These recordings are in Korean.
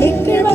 take their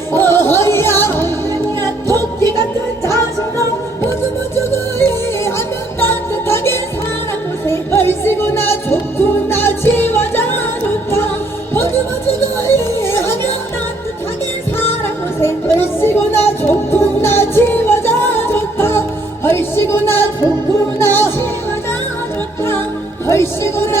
얼씨구나 좋구나 지워져 좋다. 얼씨구나 좋구나. 지워져 좋다. 얼씨구나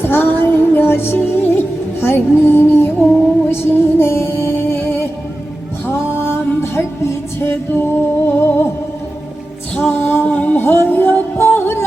살며시 할님이 오시네. 밤 달빛에도 참 허여뻐라.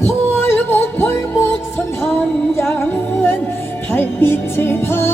골목골목 선탐장은 달빛을 바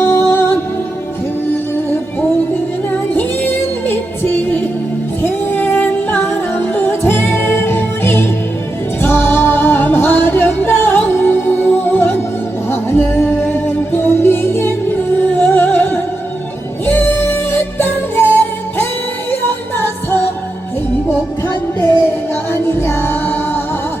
행복한 때가 아니냐.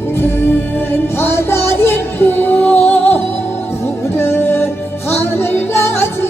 푸른 바다 있고 푸른 하늘 가진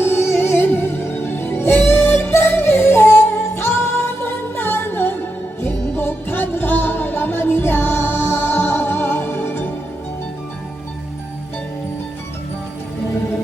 일등 위에 사는 나는 행복한 사람 아니냐.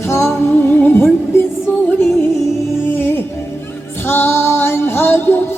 강물빛 소리 산하교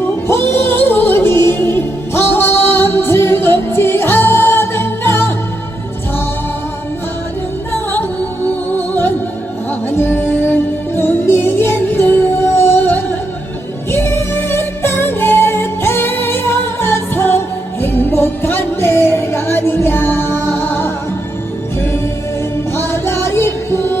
Ooh.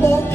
more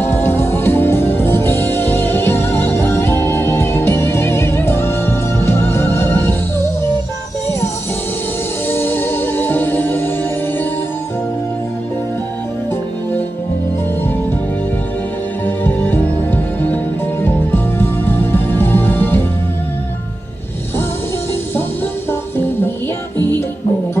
ยาปีโบ